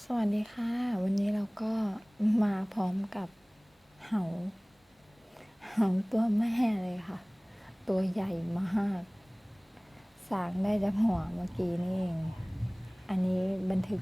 สวัสดีค่ะ วันนี้เราก็มาพร้อมกับเหาเหาตัวแม่เลยค่ะ ตัวใหญ่มากสางได้จากหัวเมื่อกี้นี่เอง อันนี้บันทึก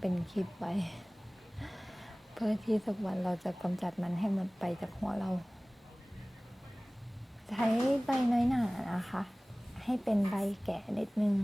เป็นคลิปไว้ เพื่อที่สักวันเราจะกำจัดมันให้หมดไปจากหัวเรา ใช้ใบน้อยหนานะคะ ให้เป็นใบแก่นิดนึง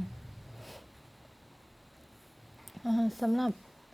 สำหรับ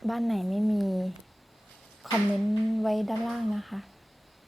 บ้านไหนไม่มี คอมเมนต์ไว้ด้านล่างนะคะ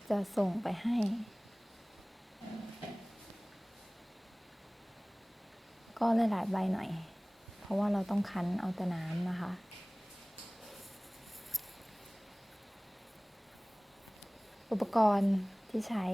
จะส่งไปให้ก็หลายๆใบหน่อย เพราะว่าเราต้องคั้นเอาแต่น้ำนะคะ อุปกรณ์ที่ใช้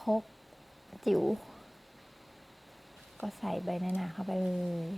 คกจิ๋ว ก็ใส่ใบหนาๆเข้าไปเลย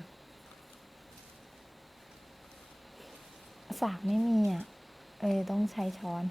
สากไม่มีอะเลยต้องใช้ช้อน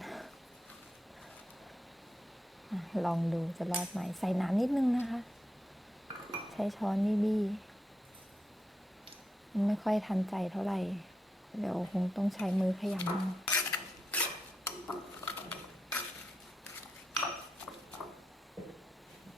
ลองดูจะรอดไหม ใส่น้ำนิดนึงนะคะ ใช้ช้อนนี่บี้มันไม่ค่อยทันใจเท่าไหร่ เดี๋ยวคงต้องใช้มือขยำเอาอ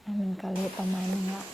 ะมันก็เละประมาณนึงละ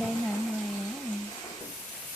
ได้น้ำมาแล้ว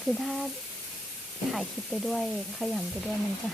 คือถ้าถ่ายคลิปไปด้วยขยำไปด้วยมันจะ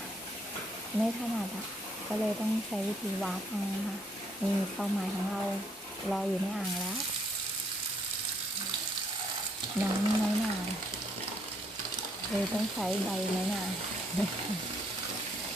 ไม่ถนัดอะ ก็เลยต้องใช้วิธีวาร์ปเอานะคะนี่เป้าหมายของเรารออยู่ในอ่างแล้ว น้ำน้อยหนาเลยต้องใช้ใบน้อยหนา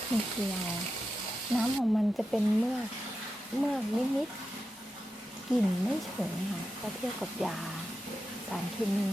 ไม่เกี่ยวน้ำของมันจะเป็นเมือกเมือกนิดๆกลิ่นไม่ฉุนค่ะถ้าเทียบกับยา สารเคมี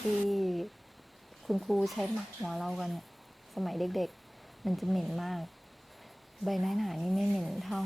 ที่คุณครูใช้หมักหัวเรากันเนี่ยสมัยเด็กๆ มันจะเหม็นมาก ใบไม้หนานี่ไม่เหม็นเท่า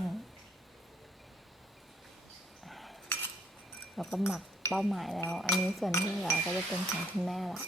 เราก็หมักเป้าหมายแล้ว อันนี้ส่วนที่เหลือก็จะเป็นของคุณแม่ละ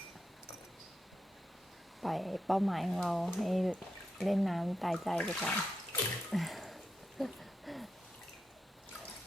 ปล่อยเป้าหมายของเราให้เล่นน้ำตายใจไปก่อน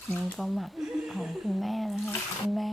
นี่ก็หมักของคุณแม่นะคะคุณแม่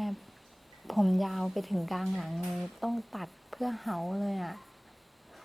ผมยาวไปถึงกลางหลังเลย ต้องตัดเพื่อเหาเลยอะ่ะ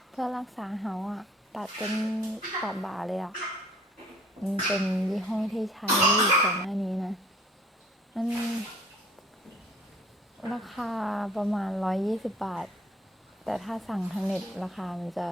เพื่อรักษาเหาอะ่ะ ตัดจนตัดบ่าเลยอะ่ะมันเป็นยี่ห้อที่ใช้ก่อนหน้านี้นะ มันราคาประมาณร้อยยี่สิบบาท แต่ถ้าสั่งทางเน็ตราคามันจะ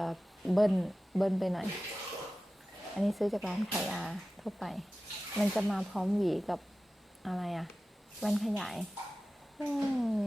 เบิ้ลเบิ้ลไปหน่อย อันนี้ซื้อจากร้านขายยาทั่วไป มันจะมาพร้อมหวีกับอะไรอะแว่นขยาย ม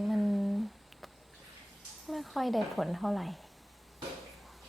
มันไม่ค่อยได้ผลเท่าไหร่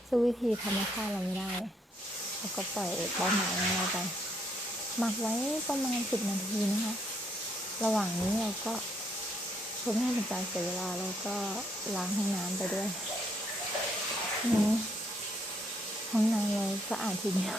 สู้วิธีธรรมชาติเราไม่ได้เราก็ปล่อยเป้าหมายของเราไปหมักไว้ประมาณสิบนาทีนะคะระหว่างนี้เราก็เพื่อไม่ให้เป็นการเสียเวลาเราก็ล้างห้องน้ำไปด้วยนี่ห้องน้ำเราสะอาดทีเดียว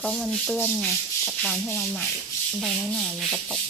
ก็มันเปื้อนไงจากตอนที่เราหมักใบไม้หนามันก็ตก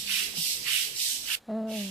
เออ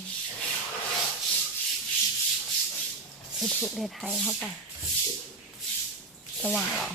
ไปทุเดไทยเข้าไประหว่างหรอ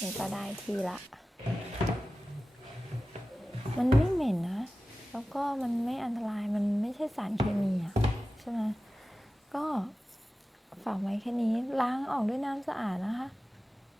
นี่ก็ได้ที่ละ มันไม่เหม็นนะ แล้วก็มันไม่อันตราย มันไม่ใช่สารเคมีอะใช่ไหมก็ฝากไว้แค่นี้ ล้างออกด้วยน้ำสะอาดนะคะ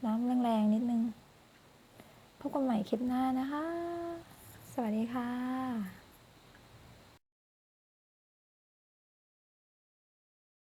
น้ำแรงๆนิดนึงพบกันใหม่คลิปหน้านะคะ สวัสดีค่ะ